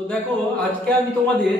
তো দেখো, আজকে আমি তোমাদের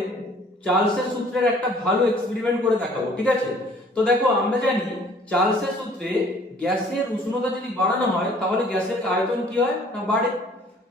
চার্লসের সূত্রের একটা ভালো এক্সপেরিমেন্ট করে দেখাবো, ঠিক আছে? তো দেখো, আমরা জানি চার্লসের সূত্রে গ্যাসের উষ্ণতা যদি বাড়ানো হয়, তাহলে গ্যাসের আয়তন কি হয়? না, বাড়ে।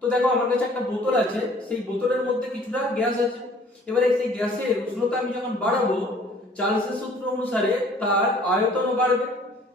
তো দেখো, আমার কাছে একটা বোতল আছে, সেই বোতলের মধ্যে কিছুটা গ্যাস আছে। এবারে সেই গ্যাসের উষ্ণতা আমি যখন বাড়াবো, চার্লসের সূত্র অনুসারে তার আয়তনও বাড়বে।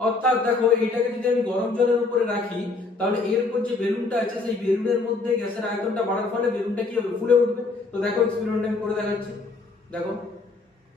অর্থাৎ দেখো এটাকে যদি আমি গরম জলের উপরে রাখি, তাহলে এর উপর যে বেলুনটা আছে, সেই বেলুনের মধ্যে গ্যাসের আয়তনটা বাড়ার ফলে বেলুনটা কি হবে? ফুলে উঠবে। তো দেখো এক্সপেরিমেন্ট আমি করে দেখাচ্ছি। দেখো,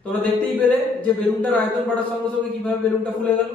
তোমরা দেখতেই পেলে যে বেলুনটার আয়তন বাড়ার সঙ্গে সঙ্গে কীভাবে বেলুনটা ফুলে গেল।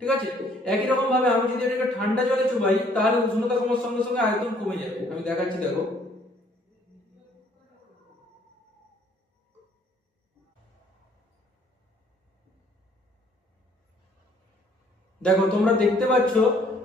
ঠিক আছে? একই রকম ভাবে আমি যদি এটাকে ঠান্ডা জলে চুবাই, তাহলে উষ্ণতা কমার সঙ্গে সঙ্গে আয়তন কমে যাবে। আমি দেখাচ্ছি, দেখো। দেখো, তোমরা দেখতে পাচ্ছ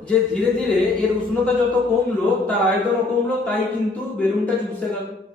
যে ধীরে ধীরে এর উষ্ণতা যত কমলো, তার আয়তনও কমলো, তাই কিন্তু বেলুনটা চুপসে গেল।